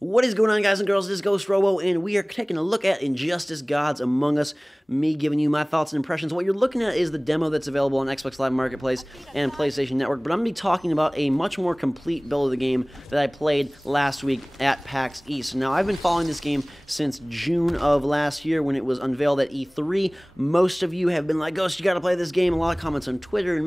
What is going on, guys and girls? This is Ghost Robo, and we are taking a look at Injustice Gods Among Us. Me giving you my thoughts and impressions. What you're looking at is the demo that's available on Xbox Live Marketplace and PlayStation Network, but I'm going to be talking about a much more complete build of the game that I played last week at PAX East. Now, I've been following this game since June of last year when it was unveiled at E3. Most of you have been like, Ghost, you got to play this game. A lot of comments on Twitter and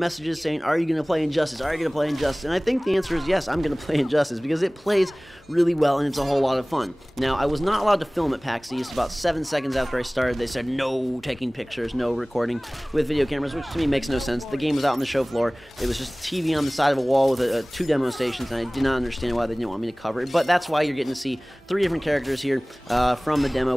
messages saying, Are you going to play Injustice? Are you going to play Injustice? And I think the answer is yes, I'm going to play Injustice because it plays really well and it's a whole lot of fun. Now, I was not allowed to film at PAX East. About seven seconds after I started, they said no taking pictures, no recording with video cameras, which to me makes no sense. The game was out on the show floor. It was just TV on the side of a wall with a, a, two demo stations, and I did not understand why they didn't want me to cover it. But that's why you're getting to see three different characters here uh, from the demo,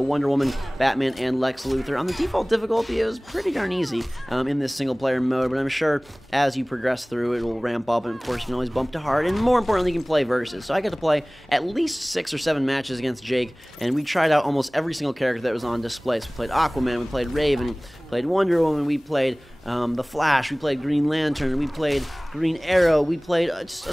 Wonder Woman, Batman, and Lex Luthor. On the default difficulty, it was pretty darn easy um, in this single-player mode, but I'm sure as you progress through, it will ramp up, and of course, you can always bump to hard, and more importantly, you can play versus. So I got to play at least six or seven matches against Jake, and we tried out almost every single character that was on display. So we played Aquaman, we played Raven, played Wonder Woman, we played um, The Flash, we played Green Lantern, we played Green Arrow, we played uh, just a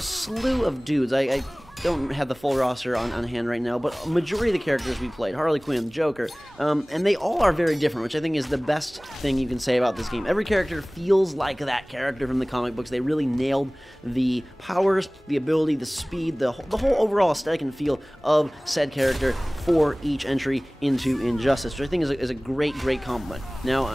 slew of dudes. I, I don't have the full roster on, on hand right now, but a majority of the characters we played, Harley Quinn, Joker, um, and they all are very different, which I think is the best thing you can say about this game. Every character feels like that character from the comic books. They really nailed the powers, the ability, the speed, the, the whole overall aesthetic and feel of said character for each entry into Injustice, which I think is a, is a great, great compliment. Now,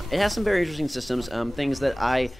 it has some very interesting systems, um, things that I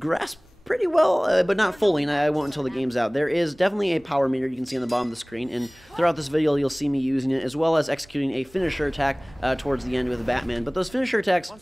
grasp pretty well, uh, but not fully, and I won't until the game's out. There is definitely a power meter you can see on the bottom of the screen, and throughout this video you'll see me using it, as well as executing a finisher attack uh, towards the end with Batman. But those finisher attacks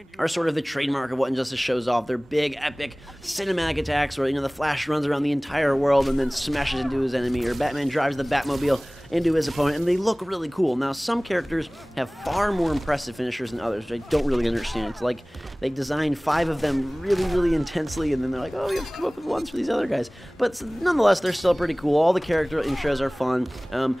are sort of the trademark of what Injustice shows off. They're big, epic, cinematic attacks where, you know, the Flash runs around the entire world and then smashes into his enemy, or Batman drives the Batmobile into his opponent, and they look really cool. Now, some characters have far more impressive finishers than others, which I don't really understand. It's like they designed five of them really, really intensely, and then they're like, oh, we have to come up with ones for these other guys. But nonetheless, they're still pretty cool. All the character intros are fun. Um,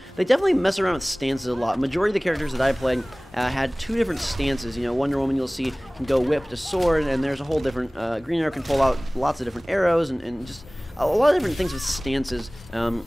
they definitely mess around with stances a lot. Majority of the characters that I played uh, had two different stances. You know, Wonder Woman, you'll see, can go whip to sword, and there's a whole different, uh, Green Arrow can pull out lots of different arrows, and, and just a lot of different things with stances. Um,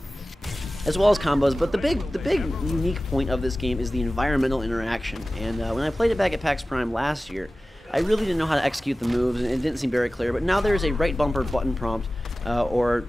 as well as combos. But the big, the big unique point of this game is the environmental interaction. And uh, when I played it back at PAX Prime last year, I really didn't know how to execute the moves, and it didn't seem very clear. But now there's a right bumper button prompt, uh, or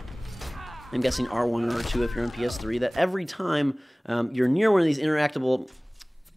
I'm guessing R1 or R2 if you're on PS3, that every time um, you're near one of these interactable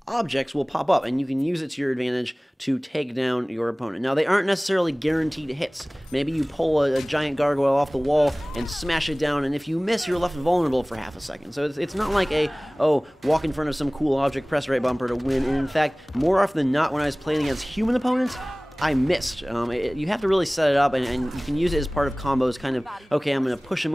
objects will pop up and you can use it to your advantage to take down your opponent. Now, they aren't necessarily guaranteed hits. Maybe you pull a, a, giant gargoyle off the wall and smash it down, and if you miss, you're left vulnerable for half a second. So it's, it's not like a, oh, walk in front of some cool object, press right bumper to win. And in fact, more often than not, when I was playing against human opponents, I missed. Um, it, you have to really set it up, and, and, you can use it as part of combos. Kind of, okay, I'm going to push him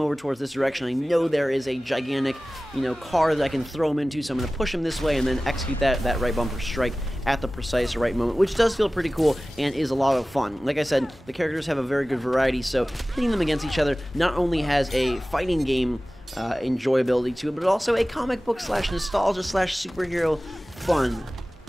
over towards this direction. I know there is a gigantic, you know, car that I can throw him into, so I'm going to push him this way, and then execute that that right bumper strike at the precise right moment, which does feel pretty cool and is a lot of fun. Like I said, the characters have a very good variety, so pitting them against each other not only has a fighting game uh, enjoyability to it, but also a comic book slash nostalgia slash superhero fun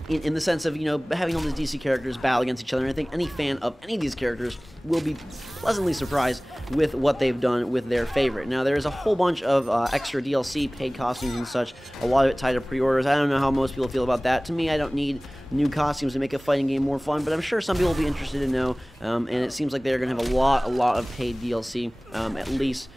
in, in, the sense of, you know, having all these DC characters battle against each other. And I think any fan of any of these characters will be pleasantly surprised with what they've done with their favorite. Now, there's a whole bunch of uh, extra DLC, paid costumes and such, a lot of it tied to pre-orders. I don't know how most people feel about that. To me, I don't need new costumes to make a fighting game more fun, but I'm sure some people will be interested to know, um, and it seems like they're going to have a lot, a lot of paid DLC, um, at least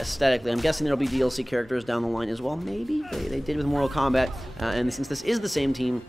aesthetically. I'm guessing there'll be DLC characters down the line as well, maybe? They, they did with Mortal Kombat, uh, and since this is the same team,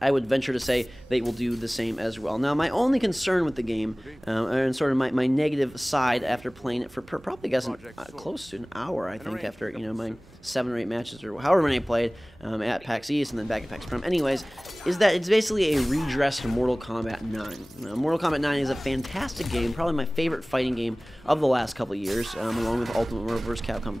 I would venture to say they will do the same as well. Now, my only concern with the game, uh, and sort of my, my negative side after playing it for probably, guess, an, uh, close to an hour, I think, after, you know, my seven or eight matches or however many I played um, at PAX East and then back at PAX Prime. Anyways, is that it's basically a redressed Mortal Kombat 9. Now, Mortal Kombat 9 is a fantastic game, probably my favorite fighting game of the last couple years, um, along with Ultimate Marvel vs. Capcom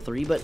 3, but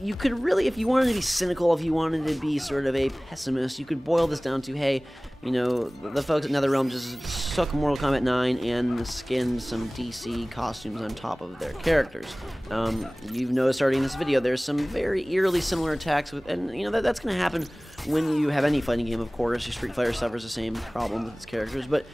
you could really, if you wanted to be cynical, if you wanted to be sort of a pessimist, you could boil this down to, hey, you know, the folks at NetherRealm just took Mortal Kombat 9 and skinned some DC costumes on top of their characters. Um, you've noticed already in this video, there's some very eerily similar attacks, with, and, you know, that, that's going to happen when you have any fighting game, of course. Street Fighter suffers the same problem with its characters, but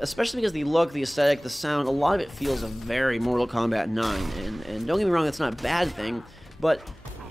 especially because the look, the aesthetic, the sound, a lot of it feels a very Mortal Kombat 9. And, and don't get me wrong, that's not a bad thing, but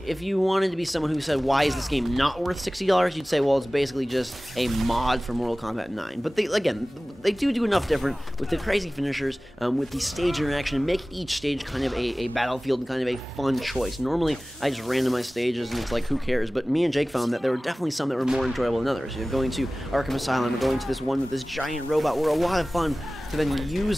if you wanted to be someone who said, why is this game not worth $60, you'd say, well, it's basically just a mod for Mortal Kombat 9. But they, again, they do do enough different with the crazy finishers, um, with the stage interaction, and make each stage kind of a, a battlefield and kind of a fun choice. Normally, I just randomize stages and it's like, who cares? But me and Jake found that there were definitely some that were more enjoyable than others. You know, going to Arkham Asylum or going to this one with this giant robot were a lot of fun to then use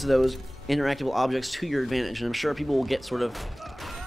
those interactable objects to your advantage. And I'm sure people will get sort of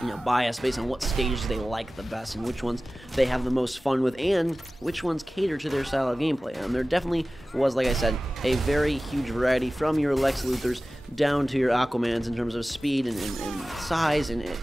you know, bias based on what stages they like the best and which ones they have the most fun with and which ones cater to their style of gameplay. And there definitely was, like I said, a very huge variety from your Lex Luthors down to your Aquamans in terms of speed and, and, and size, and it,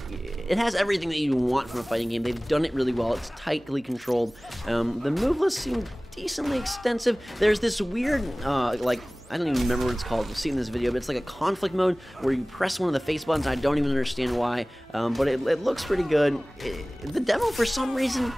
it, has everything that you want from a fighting game. They've done it really well. It's tightly controlled. Um, the move list seemed decently extensive. There's this weird, uh, like, I don't even remember what it's called. You'll see in this video, but it's like a conflict mode where you press one of the face buttons. I don't even understand why, um, but it, it, looks pretty good. It, the demo, for some reason,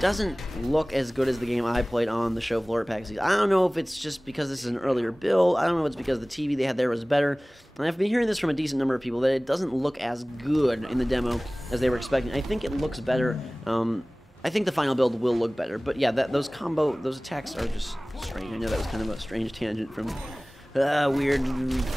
doesn't look as good as the game I played on the show floor at PAX. I don't know if it's just because this is an earlier build. I don't know if it's because the TV they had there was better. And I've been hearing this from a decent number of people that it doesn't look as good in the demo as they were expecting. I think it looks better. Um, I think the final build will look better. But yeah, that, those combo, those attacks are just strange. I know that was kind of a strange tangent from uh, weird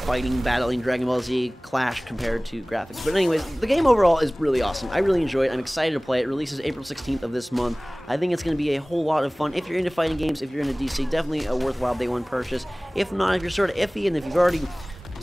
fighting, battling Dragon Ball Z Clash compared to graphics. But anyways, the game overall is really awesome. I really enjoy it. I'm excited to play it. it releases April 16th of this month. I think it's going to be a whole lot of fun. If you're into fighting games, if you're into DC, definitely a worthwhile day one purchase. If not, if you're sort of iffy and if you've already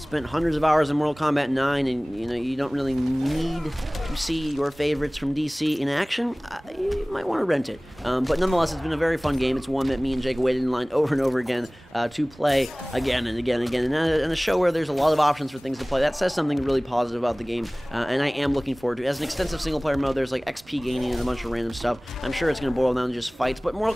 spent hundreds of hours in Mortal Kombat 9 and you know you don't really need to see your favorites from DC in action, uh, you might want to rent it. Um, but nonetheless, it's been a very fun game. It's one that me and Jake waited in line over and over again uh, to play again and again and again. And a, and a, show where there's a lot of options for things to play, that says something really positive about the game. Uh, and I am looking forward to it. As an extensive single player mode, there's like XP gaining and a bunch of random stuff. I'm sure it's going to boil down to just fights. But Mortal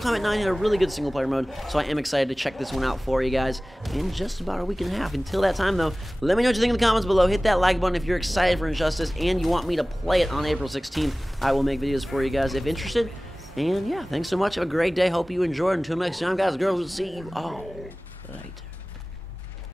Kombat 9 had a really good single player mode, so I am excited to check this one out for you guys in just about a week and a half. Until that time, though, let me know what you think in the comments below. Hit that like button if you're excited for Injustice and you want me to play it on April 16th. I will make videos for you guys if interested. And yeah, thanks so much. Have a great day. Hope you enjoyed. Until next time, guys, girls, we'll see you all later.